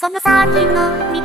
その先の道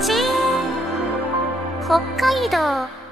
北海道。